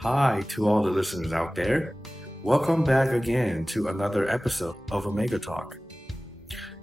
Hi to all the listeners out there. Welcome back again to another episode of Omega Talk.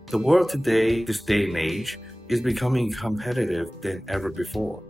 The world today, this day and age, is becoming competitive than ever before,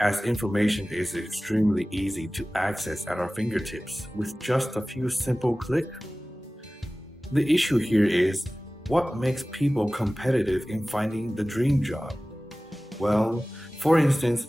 as information is extremely easy to access at our fingertips with just a few simple clicks. The issue here is what makes people competitive in finding the dream job? Well, for instance,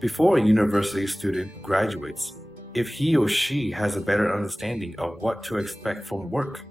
before a university student graduates, if he or she has a better understanding of what to expect from work,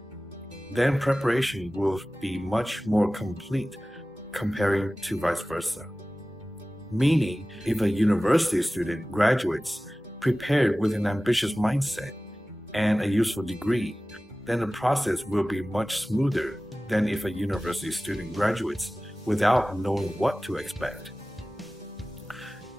then preparation will be much more complete comparing to vice versa. Meaning, if a university student graduates prepared with an ambitious mindset and a useful degree, then the process will be much smoother than if a university student graduates without knowing what to expect.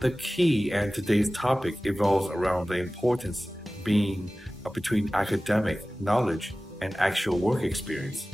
The key and today's topic evolves around the importance being uh, between academic knowledge and actual work experience.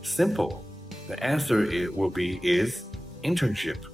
Simple. The answer it will be is internship.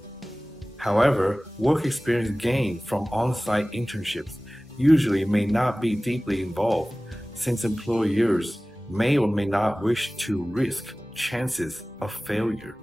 However, work experience gained from on-site internships usually may not be deeply involved since employers may or may not wish to risk chances of failure.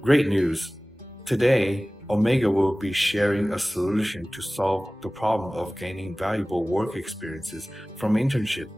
Great news! Today, Omega will be sharing a solution to solve the problem of gaining valuable work experiences from internship.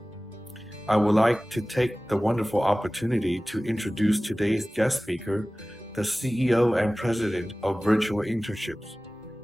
I would like to take the wonderful opportunity to introduce today's guest speaker, the CEO and President of Virtual Internships,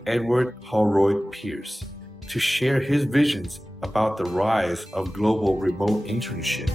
Edward Holroyd Pearce, to share his visions about the rise of global remote internship.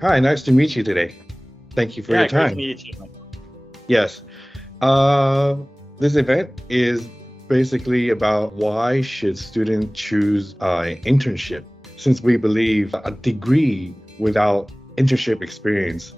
Hi, nice to meet you today. Thank you for yeah, your time. Great to meet you. Yes. Uh, this event is basically about why should students choose an internship since we believe a degree without internship experience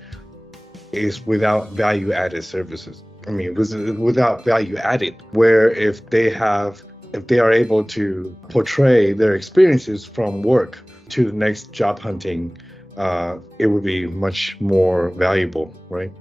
is without value added services. I mean, without value added, where if they have, if they are able to portray their experiences from work to the next job hunting uh, it would be much more valuable, right?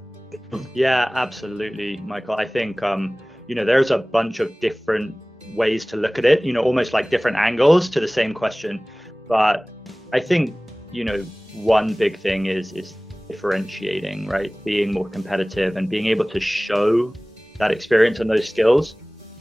Yeah, absolutely, Michael. I think um, you know there's a bunch of different ways to look at it. You know, almost like different angles to the same question. But I think you know one big thing is is differentiating, right? Being more competitive and being able to show that experience and those skills.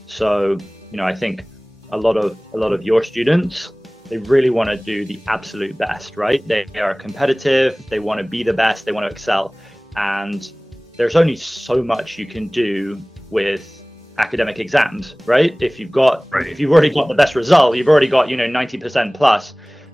So you know, I think a lot of a lot of your students they really want to do the absolute best, right? They are competitive, they want to be the best, they want to excel. And there's only so much you can do with academic exams, right? If you've got right. if you've already got the best result, you've already got, you know, 90% plus,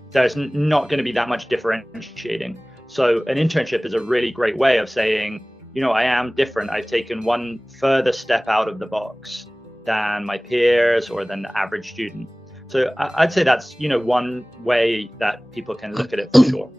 there's not going to be that much differentiating. So an internship is a really great way of saying, you know, I am different. I've taken one further step out of the box than my peers or than the average student. So I'd say that's you know one way that people can look at it for sure.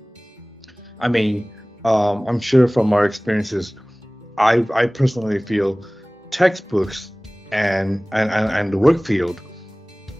I mean, um, I'm sure from our experiences, I I personally feel textbooks and and and, and the work field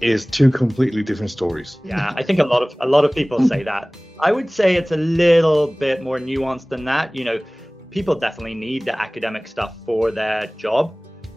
is two completely different stories. Yeah, I think a lot of a lot of people say that. I would say it's a little bit more nuanced than that. You know, people definitely need the academic stuff for their job,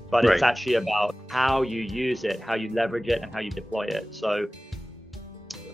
but right. it's actually about how you use it, how you leverage it, and how you deploy it. So,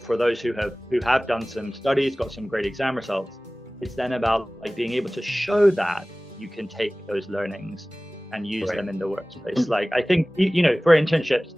for those who have who have done some studies, got some great exam results, it's then about like being able to show that you can take those learnings and use right. them in the workplace. Like I think you know, for internships,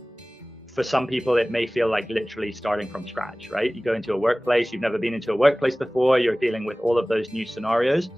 for some people it may feel like literally starting from scratch, right? You go into a workplace, you've never been into a workplace before, you're dealing with all of those new scenarios,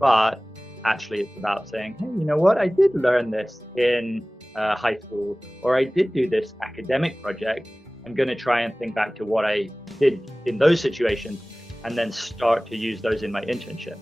but actually it's about saying, hey, you know what? I did learn this in uh, high school, or I did do this academic project. I'm going to try and think back to what I did in those situations and then start to use those in my internship.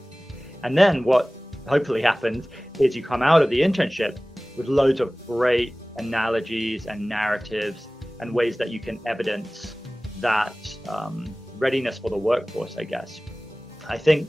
And then what hopefully happens is you come out of the internship with loads of great analogies and narratives and ways that you can evidence that um, readiness for the workforce, I guess. I think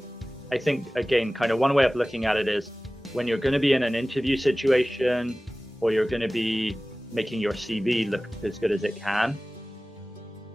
I think, again, kind of one way of looking at it is when you're going to be in an interview situation or you're going to be making your CV look as good as it can,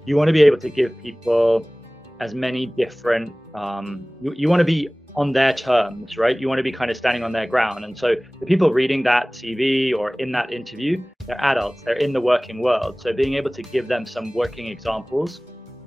you want to be able to give people as many different, um, you, you want to be on their terms, right? You want to be kind of standing on their ground. And so the people reading that CV or in that interview, they're adults, they're in the working world. So being able to give them some working examples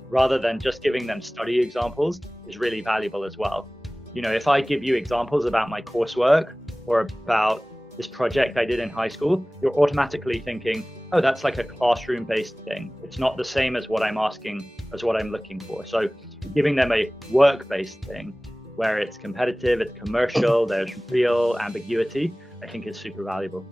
rather than just giving them study examples is really valuable as well. You know, if I give you examples about my coursework or about this project I did in high school, you're automatically thinking, oh, that's like a classroom based thing. It's not the same as what I'm asking, as what I'm looking for. So giving them a work based thing where it's competitive, it's commercial, there's real ambiguity, I think is super valuable.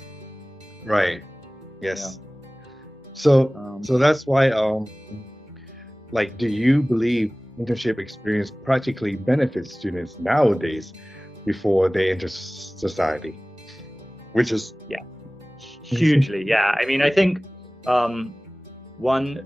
Right. Yes. Yeah. So um, so that's why um like do you believe internship experience practically benefits students nowadays before they enter society? Which is yeah. Hugely, yeah. I mean I think um one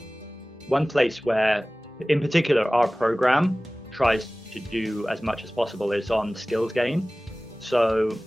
one place where in particular our program tries to do as much as possible is on skills gain. So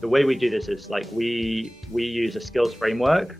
the way we do this is like we we use a skills framework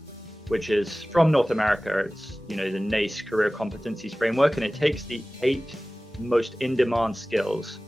which is from North America. It's you know the NACE Career Competencies Framework, and it takes the eight most in-demand skills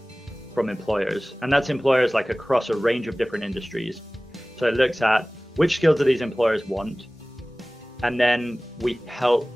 from employers, and that's employers like across a range of different industries. So it looks at which skills do these employers want, and then we help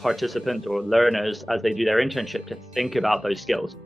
participants or learners as they do their internship to think about those skills.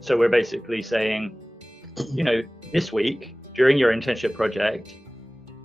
So we're basically saying, you know, this week during your internship project,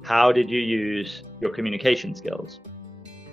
how did you use your communication skills?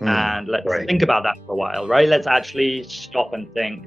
Mm, and let's right. think about that for a while, right? Let's actually stop and think,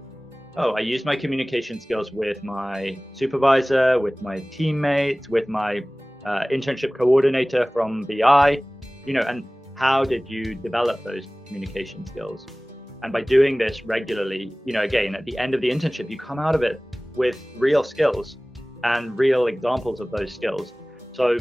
oh, I used my communication skills with my supervisor, with my teammates, with my uh, internship coordinator from VI, you know, and how did you develop those communication skills? And by doing this regularly, you know, again, at the end of the internship, you come out of it with real skills and real examples of those skills. So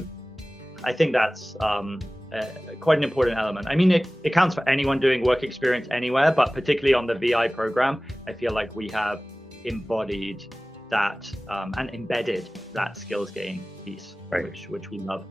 I think that's um, uh, quite an important element. I mean, it, it counts for anyone doing work experience anywhere, but particularly on the VI program, I feel like we have embodied that um, and embedded that skills gain piece, right. which, which we love.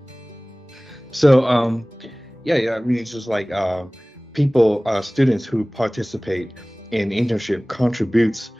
So, um, yeah, yeah, I mean, it's just like uh, people, uh, students who participate in internship contributes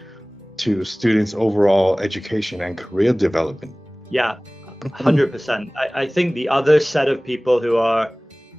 to students' overall education and career development. Yeah, 100%. I, I think the other set of people who are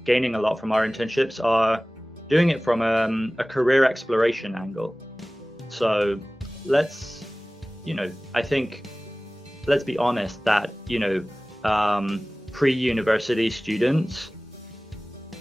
gaining a lot from our internships are doing it from um, a career exploration angle. So let's, you know, I think, let's be honest that, you know, um, pre university students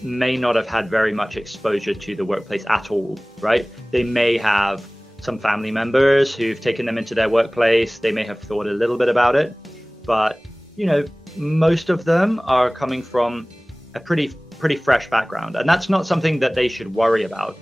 may not have had very much exposure to the workplace at all, right? They may have some family members who've taken them into their workplace. They may have thought a little bit about it, but you know, most of them are coming from a pretty pretty fresh background, and that's not something that they should worry about.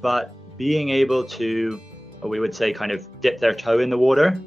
But being able to, we would say, kind of dip their toe in the water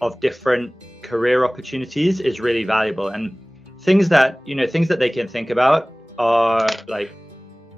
of different career opportunities is really valuable. And things that you know, things that they can think about are like,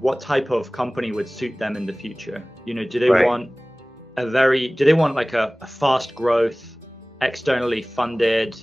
what type of company would suit them in the future? You know, do they right. want a very do they want like a, a fast growth externally funded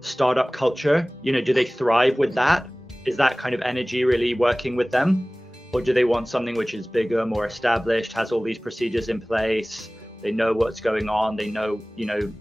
startup culture you know do they thrive with that is that kind of energy really working with them or do they want something which is bigger more established has all these procedures in place they know what's going on they know you know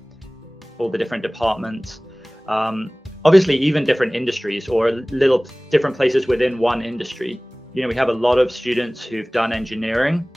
all the different departments um, obviously even different industries or little different places within one industry. You know we have a lot of students who've done engineering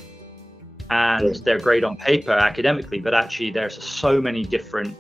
and they're great on paper academically, but actually there's so many different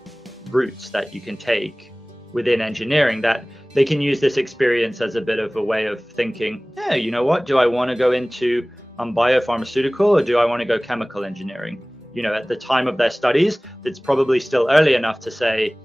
routes that you can take within engineering that they can use this experience as a bit of a way of thinking, yeah, you know what, do I want to go into um, biopharmaceutical or do I want to go chemical engineering? You know, at the time of their studies, it's probably still early enough to say,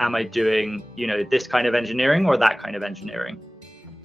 am I doing, you know, this kind of engineering or that kind of engineering?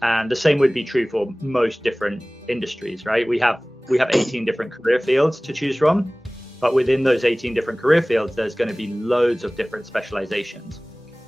And the same would be true for most different industries, right? We have we have 18 different career fields to choose from. But within those 18 different career fields, there's going to be loads of different specializations.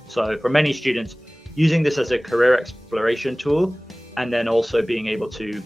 So for many students, using this as a career exploration tool and then also being able to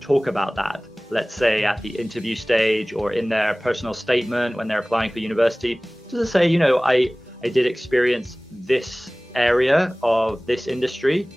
talk about that, let's say at the interview stage or in their personal statement when they're applying for university, to say, you know, I, I did experience this area of this industry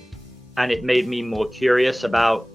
and it made me more curious about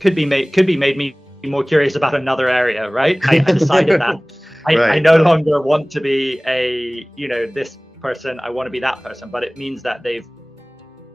could be made could be made me more curious about another area, right? I, I decided that I, right. I no longer want to be a, you know, this person. I want to be that person. But it means that they've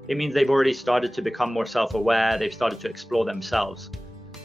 it means they've already started to become more self-aware. They've started to explore themselves.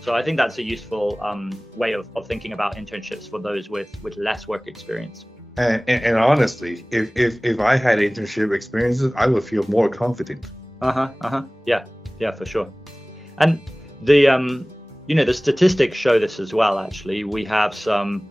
So I think that's a useful um, way of, of thinking about internships for those with with less work experience. And, and, and, honestly, if, if if I had internship experiences, I would feel more confident. Uh huh. Uh huh. Yeah. Yeah, for sure. And the um, you know, the statistics show this as well. Actually, we have some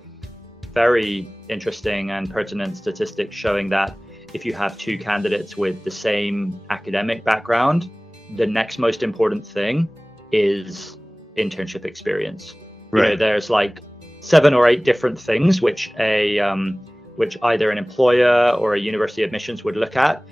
very interesting and pertinent statistics showing that if you have two candidates with the same academic background, the next most important thing is internship experience. Right. You know, there's like seven or eight different things which a um, which either an employer or a university admissions would look at,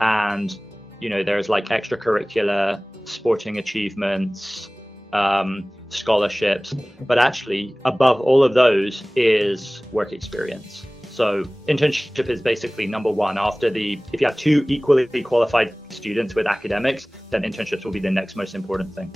and you know there's like extracurricular, sporting achievements, um, scholarships, but actually above all of those is work experience. So internship is basically number one after the if you have two equally qualified students with academics, then internships will be the next most important thing.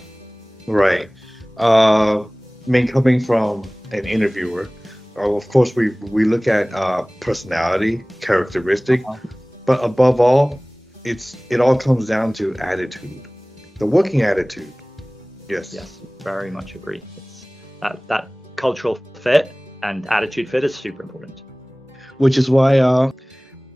Right. Uh, I mean, coming from an interviewer, of course we we look at uh, personality, characteristic, uh-huh. but above all, it's it all comes down to attitude, the working attitude. Yes. Yes, very much agree. It's that that cultural fit and attitude fit is super important. Which is why, uh,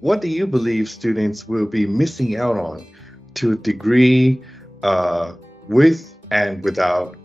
what do you believe students will be missing out on to a degree uh, with and without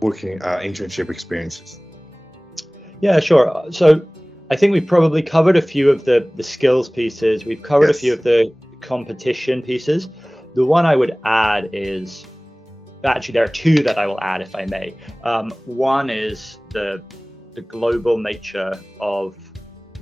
working uh, internship experiences? Yeah, sure. So I think we've probably covered a few of the the skills pieces. We've covered yes. a few of the competition pieces. The one I would add is actually there are two that I will add if I may. Um, one is the the global nature of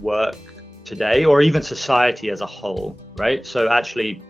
work today, or even society as a whole, right? So actually,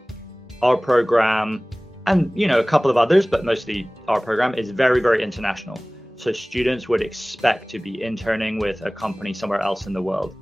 our program and you know a couple of others, but mostly our program is very very international. So students would expect to be interning with a company somewhere else in the world.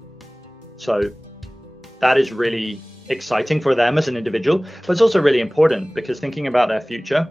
So that is really exciting for them as an individual, but it's also really important because thinking about their future,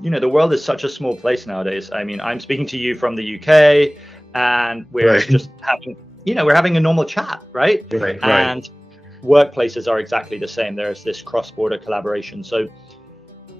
you know, the world is such a small place nowadays. I mean, I'm speaking to you from the UK and we're right. just having, you know, we're having a normal chat, right? Right. And right. workplaces are exactly the same. There's this cross border collaboration. So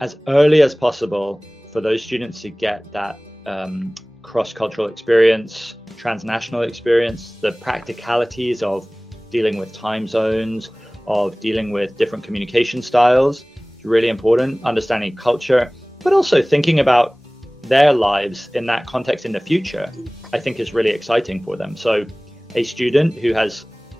as early as possible for those students to get that um, cross-cultural experience, transnational experience, the practicalities of dealing with time zones, of dealing with different communication styles. It's really important, understanding culture, but also thinking about their lives in that context in the future, I think is really exciting for them. So, a student who has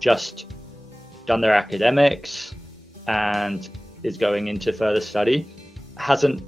just done their academics and is going into further study hasn't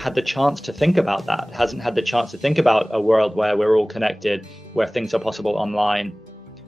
had the chance to think about that, hasn't had the chance to think about a world where we're all connected, where things are possible online.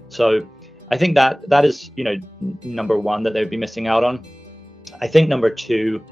So I think that that is, you know, number one that they would be missing out on. I think number two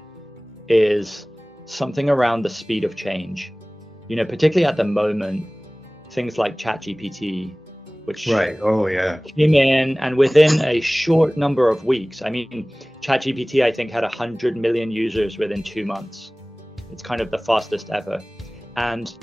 is something around the speed of change. You know, particularly at the moment, things like ChatGPT, which right, oh yeah, came in and within a short number of weeks. I mean, ChatGPT I think had hundred million users within two months. It's kind of the fastest ever. And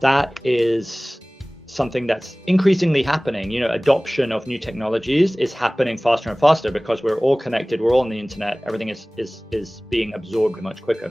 that is something that's increasingly happening. You know, adoption of new technologies is happening faster and faster because we're all connected, we're all on the internet, everything is is is being absorbed much quicker.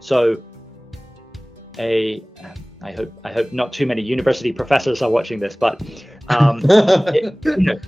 So a I hope I hope not too many university professors are watching this, but um, it, you know,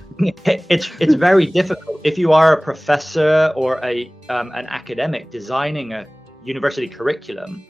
it, it's it's very difficult if you are a professor or a um, an academic designing a university curriculum,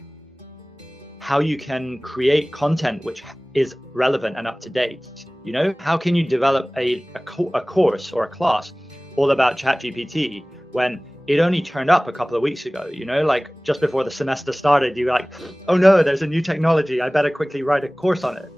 how you can create content which is relevant and up to date. You know, how can you develop a, a, co- a course or a class all about ChatGPT when it only turned up a couple of weeks ago? You know, like just before the semester started, you're like, oh no, there's a new technology. I better quickly write a course on it.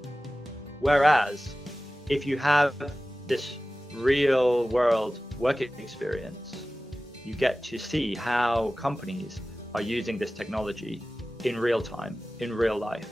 Whereas if you have this real world working experience, you get to see how companies are using this technology in real time, in real life.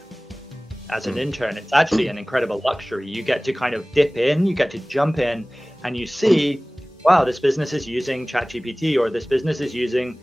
As an hmm. intern, it's actually an incredible luxury. You get to kind of dip in, you get to jump in, and you see, wow, this business is using ChatGPT, or this business is using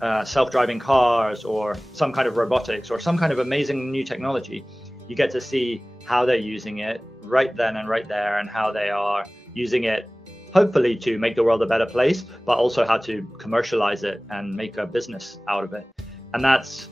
uh, self-driving cars, or some kind of robotics, or some kind of amazing new technology. You get to see how they're using it right then and right there, and how they are using it hopefully to make the world a better place, but also how to commercialize it and make a business out of it. And that's,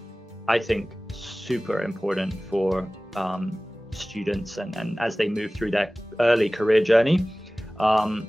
I think, super important for um, students and, and as they move through their early career journey um,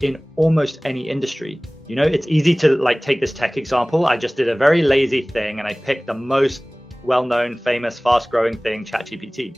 in almost any industry. You know, it's easy to like take this tech example. I just did a very lazy thing and I picked the most well known, famous, fast growing thing, ChatGPT.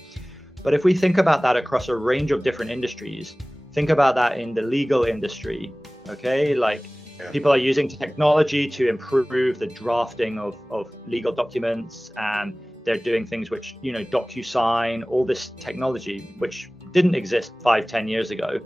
But if we think about that across a range of different industries, think about that in the legal industry, okay? Like yeah. people are using technology to improve the drafting of, of legal documents and they're doing things which, you know, DocuSign, all this technology, which didn't exist five, ten years ago.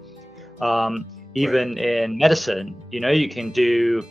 Um, even right. in medicine, you know, you can do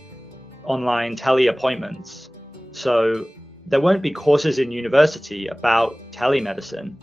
online tele appointments. So there won't be courses in university about telemedicine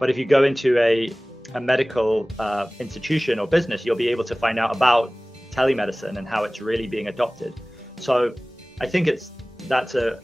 but if you go into a, a medical uh, institution or business, you'll be able to find out about telemedicine and how it's really being adopted. So I think it's that's a,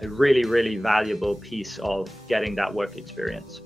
a really, really valuable piece of getting that work experience.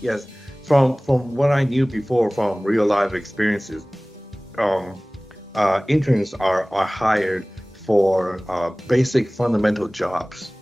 Yes. From from what I knew before from real life experiences, um, uh, interns are, are hired for uh, basic fundamental jobs.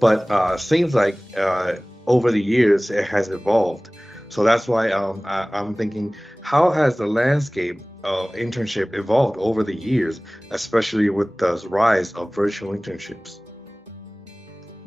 But uh, seems like uh, over the years it has evolved. So that's why um, I, I'm thinking, how has the landscape of internship evolved over the years, especially with the rise of virtual internships?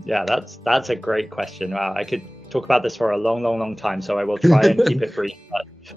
Yeah, that's that's a great question. Wow, I could talk about this for a long, long, long time, so I will try and keep it brief.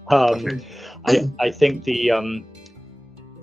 But um, I, I think the um,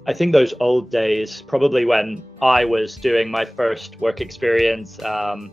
I think those old days, probably when I was doing my first work experience, um,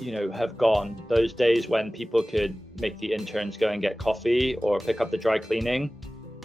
you know have gone. Those days when people could make the interns go and get coffee or pick up the dry cleaning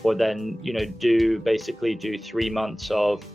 or then you know do basically do three months of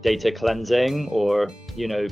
data cleansing or you know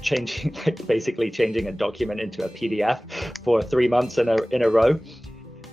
changing like basically changing a document into a pdf for three months in a in a row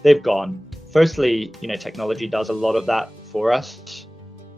they've gone. Firstly you know technology does a lot of that for us.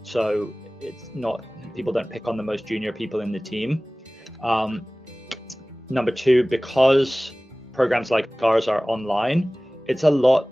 So it's not people don't pick on the most junior people in the team. Um, Number two, because programs like ours are online, it's a lot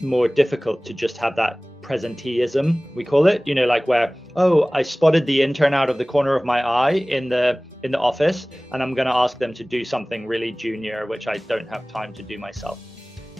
more difficult to just have that presenteeism we call it you know like where oh i spotted the intern out of the corner of my eye in the in the office and i'm going to ask them to do something really junior which i don't have time to do myself.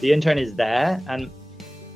The intern is there and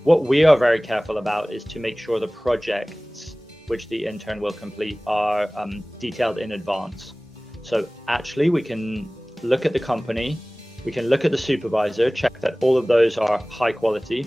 what we are very careful about is to make sure the projects which the intern will complete are um, detailed in advance. So actually we can look at the company, we can look at the supervisor, check that all of those are high quality,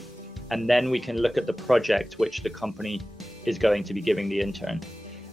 and then we can look at the project which the company is going to be giving the intern.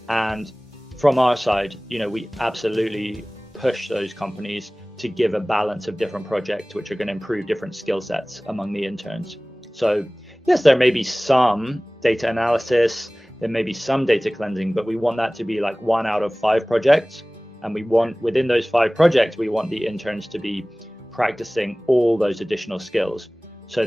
And from our side, you know, we absolutely push those companies to give a balance of different projects which are going to improve different skill sets among the interns. So, yes, there may be some data analysis, there may be some data cleansing, but we want that to be like one out of five projects and we want within those five projects, we want the interns to be practicing all those additional skills so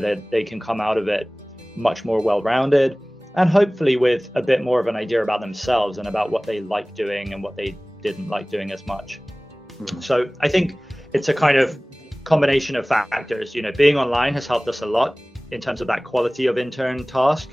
that they can come out of it much more well rounded and hopefully with a bit more of an idea about themselves and about what they like doing and what they didn't like doing as much. Mm. So I think it's a kind of combination of factors. You know, being online has helped us a lot in terms of that quality of intern task.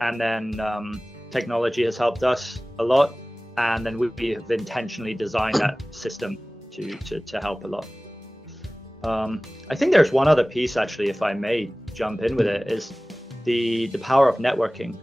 And then um, technology has helped us a lot and then we have intentionally designed that system to, to, to help a lot. Um, I think there's one other piece actually, if I may jump in with it, is the the power of networking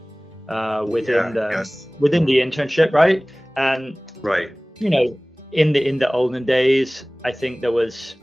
uh, within yeah, the yes. within the internship, right? And right, you know, in the in the olden days, I think there was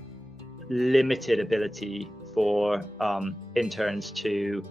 limited ability for um, interns to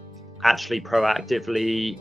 actually proactively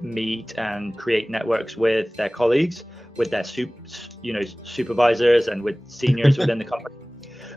meet and create networks with their colleagues, with their sup- you know supervisors and with seniors within the company.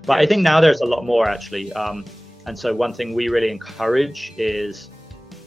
But yes. I think now there's a lot more actually. Um, and so one thing we really encourage is,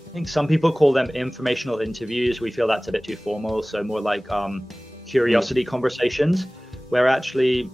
I think some people call them informational interviews. We feel that's a bit too formal, so more like um, curiosity mm. conversations, where actually,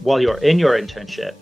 while you're in your internship,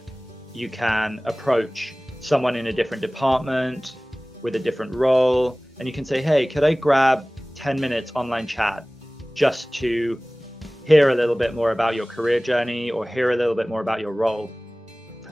you can approach someone in a different department with a different role and you can say, hey, could I grab 10 minutes online chat just to hear a little bit more about your career journey or hear a little bit more about your role?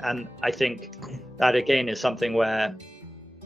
And I think that again is something where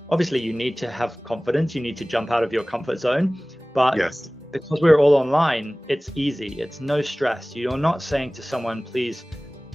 obviously you need to have confidence you need to jump out of your comfort zone but yes. because we're all online it's easy it's no stress you're not saying to someone please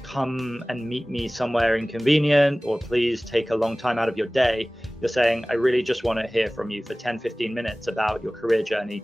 come and meet me somewhere inconvenient or please take a long time out of your day you're saying i really just want to hear from you for 10 15 minutes about your career journey.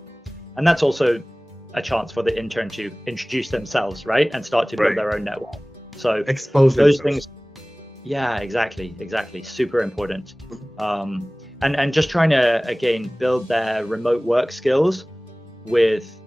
And that's also a chance for the intern to introduce themselves right? And start to build right. their own network. So expose those things yeah exactly exactly. Super important. Um, and and just trying to again build their remote work skills with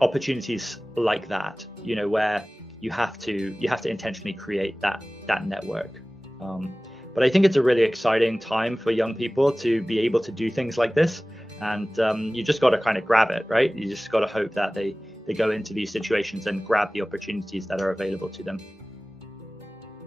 opportunities like that you know where you have to you have to intentionally create that that network. Um, but i think it's a really exciting time for young people to be able to do things like this. And um, you just got to kind of grab it right? You just got to hope that they they go into these situations and grab the opportunities that are available to them.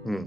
Hmm.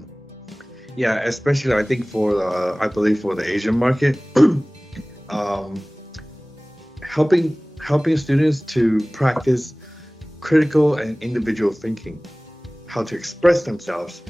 yeah especially i think for the i believe for the asian market um, helping helping students to practice critical and individual thinking how to express themselves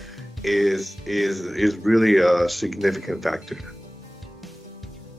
is is is really a significant factor.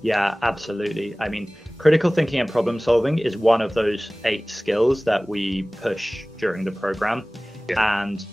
Yeah, absolutely. I mean, critical thinking and problem solving is one of those eight skills that we push during the program. Yeah. And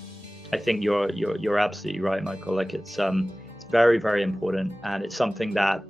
I think you're you're you're absolutely right, Michael. Like it's um it's very, very important and it's something that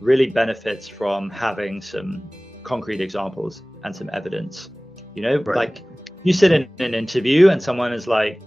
really benefits from having some concrete examples and some evidence. You know, right. like you sit in an interview and someone is like,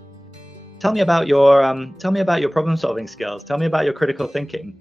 tell me about your um, tell me about your problem solving skills. Tell me about your critical thinking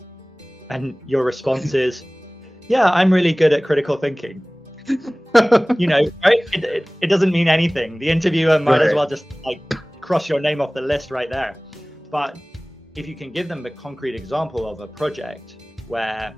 and your response is yeah i'm really good at critical thinking. You know right? It, it, it, doesn't mean anything. The interviewer might right. as well just like cross your name off the list right there. But if you can give them a concrete example of a project where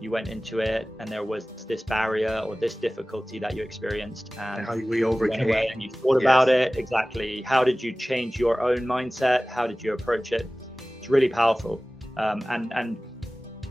you went into it and there was this barrier or this difficulty that you experienced and, and how we overcame it. and you thought yes. about it. Exactly. How did you change your own mindset? How did you approach it? It's really powerful. Um, and and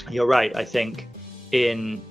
you're right i think in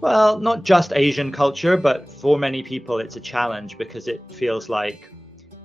well not just asian culture but for many people it's a challenge because it feels like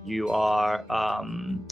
you are um,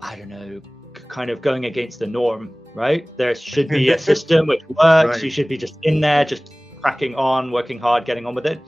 i don't know kind of going against the norm right? There should be a system which works. Right. You should be just in there, just cracking on, working hard, getting on with it.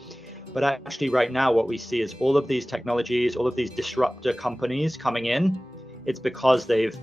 But actually, right now, what we see is all of these technologies, all of these disruptor companies coming in. It's because they've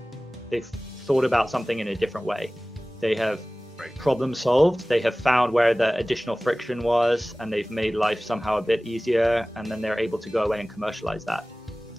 they've thought about something in a different way. They have right. problem solved. They have found where the additional friction was, and they've made life somehow a bit easier. And then they're able to go away and commercialize that.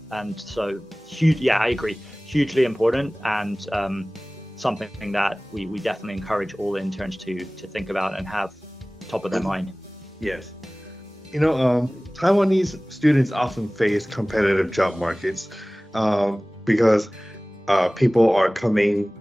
And so, huge. Yeah, I agree. Hugely important. And um, something that we, we definitely encourage all interns to to think about and have top of their mind. Yes. You know, um, Taiwanese students often face competitive job markets um, because uh, people are coming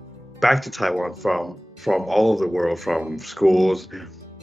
back to Taiwan from from all over the world, from schools,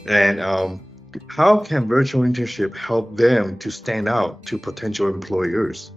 and um, how can virtual internship help them to stand out to potential employers?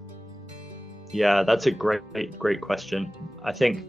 Yeah, that's a great great question. I think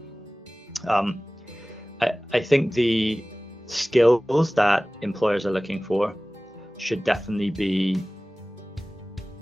um, I, I think the skills that employers are looking for should definitely be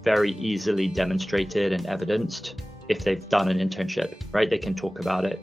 very easily demonstrated and evidenced if they've done an internship, right? They can talk about it.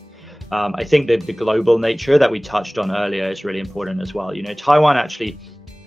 Um, I think that the global nature that we touched on earlier is really important as well. You know, Taiwan actually,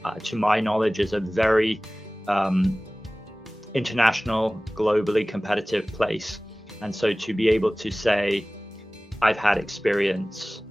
uh, to my knowledge, is a very um, international, globally competitive place. And so to be able to say, I've had experience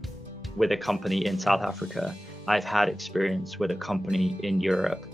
with a company in South Africa. I've had experience with a company in Europe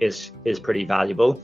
is is pretty valuable.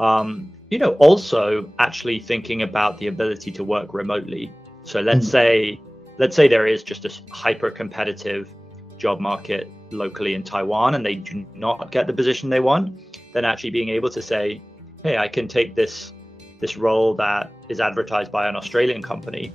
Um, you know, also actually thinking about the ability to work remotely. So let's mm. say let's say there is just a hyper competitive job market locally in Taiwan and they do not get the position they want, then actually being able to say, hey, I can take this this role that is advertised by an Australian company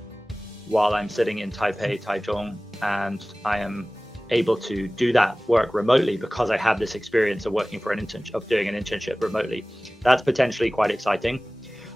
while I'm sitting in Taipei, Taichung, and I am able to do that work remotely because I have this experience of working for an internship, of doing an internship remotely. That's potentially quite exciting.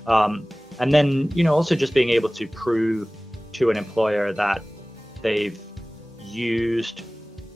Um, and then, you know, also just being able to prove to an employer that they've used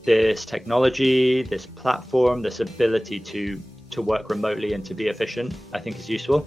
this technology, this platform, this ability to to work remotely and to be efficient, I think is useful.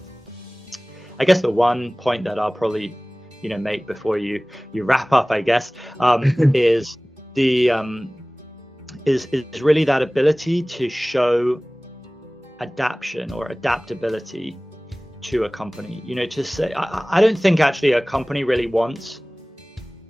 I guess the one point that I'll probably you know make before you you wrap up, I guess, um, is the um, is is really that ability to show adaptation or adaptability to a company. You know, to say I, I don't think actually a company really wants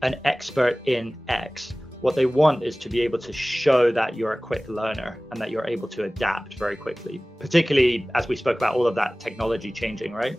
an expert in X. What they want is to be able to show that you're a quick learner and that you're able to adapt very quickly, particularly as we spoke about all of that technology changing, right?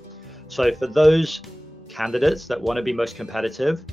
So for those candidates that want to be most competitive,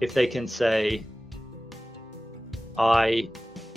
if they can say, I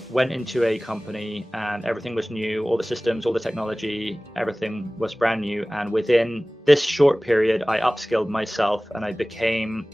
went into a company and everything was new, all the systems, all the technology, everything was brand new. And within this short period, I upskilled myself and I became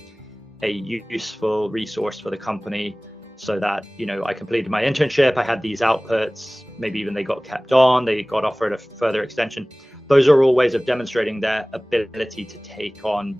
a useful resource for the company so that, you know, I completed my internship, I had these outputs, maybe even they got kept on, they got offered a further extension. Those are all ways of demonstrating their ability to take on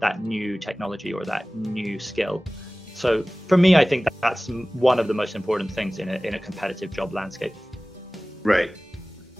that new technology or that new skill. So for me, I think that that's one of the most important things in a, in a competitive job landscape. Right.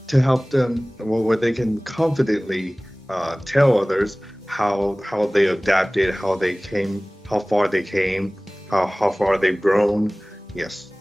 To help them, well, where they can confidently uh, tell others how how they adapted, how they came, how far they came, how how far they've grown. Yes.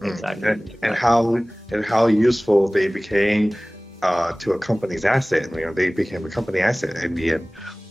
Mm. Exactly. And, and how and how useful they became uh, to a company's asset. You know, they became a company asset in the end.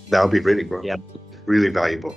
That would be really, yeah. really valuable.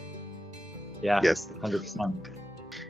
Yeah. Yes. 100%.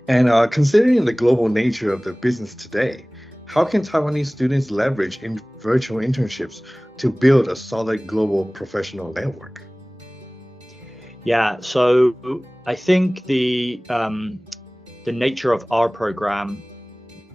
And uh, considering the global nature of the business today, how can Taiwanese students leverage in virtual internships to build a solid global professional network? Yeah, so I think the um, the nature of our program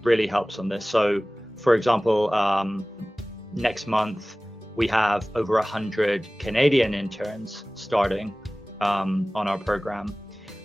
really helps on this. So, for example, um, next month we have over a hundred Canadian interns starting um, on our program,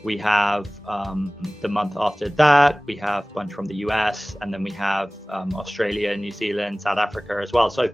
we have um, the month after that, we have a bunch from the US, and then we have um, Australia, New Zealand, South Africa as well. So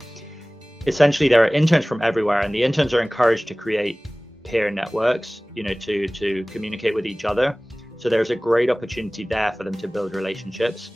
essentially, there are interns from everywhere, and the interns are encouraged to create peer networks, you know, to to communicate with each other. So there's a great opportunity there for them to build relationships,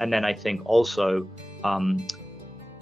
and then I think also um,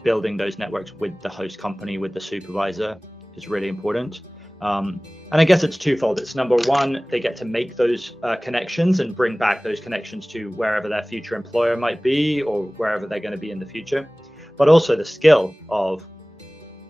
building those networks with the host company, with the supervisor, is really important. Um, and I guess it's twofold. It's number one, they get to make those uh, connections and bring back those connections to wherever their future employer might be or wherever they're going to be in the future. But also the skill of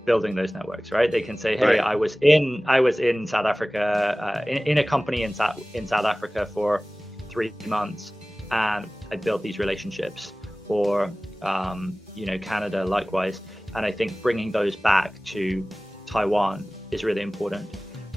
building those networks, right? They can say, "Hey, right. I was in I was in South Africa uh, in, in, a company in South in South Africa for three months, and I built these relationships." Or um, you know, Canada likewise. And I think bringing those back to Taiwan is really important.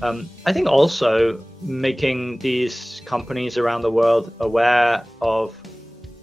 Um, I think also making these companies around the world aware of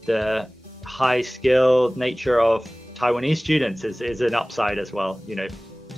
the high skilled nature of Taiwanese students is, is an upside as well, you know,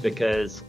because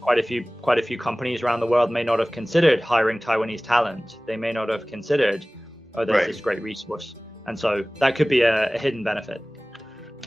quite a few quite a few companies around the world may not have considered hiring Taiwanese talent. They may not have considered, oh, there's right. this great resource. And so that could be a, a hidden benefit.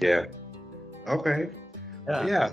Yeah. Okay. Yeah. yeah.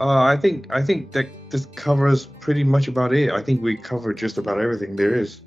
Uh, I think I think that this covers pretty much about it. I think we covered just about everything there is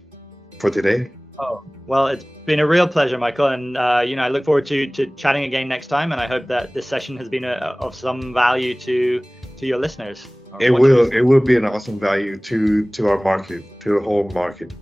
for today. Oh well, it's been a real pleasure, Michael, and uh, you know I look forward to to chatting again next time. And I hope that this session has been a, of some value to to your listeners. It will it will be an awesome value to to our market, to the whole market.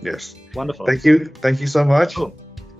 Yes. Wonderful. Thank you. Thank you so much. Cool.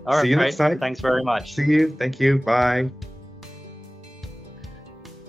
All right. See you next time. Thanks very much. See you. Thank you. Bye.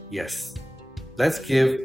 Yes. Let's give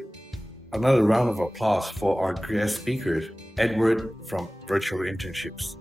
another round of applause for our guest speaker, Edward from Virtual Internships.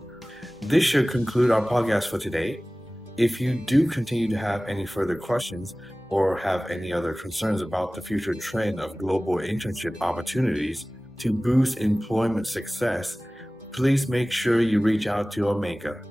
This should conclude our podcast for today. If you do continue to have any further questions or have any other concerns about the future trend of global internship opportunities to boost employment success, please make sure you reach out to Omega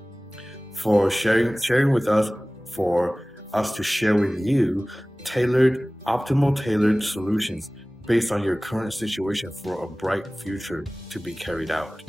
for sharing sharing with us for us to share with you tailored, optimal tailored solutions based on your current situation for a bright future to be carried out.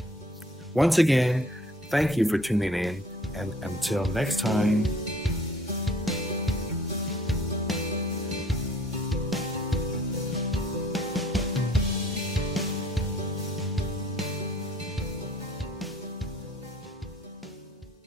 Once again, thank you for tuning in, and until next time.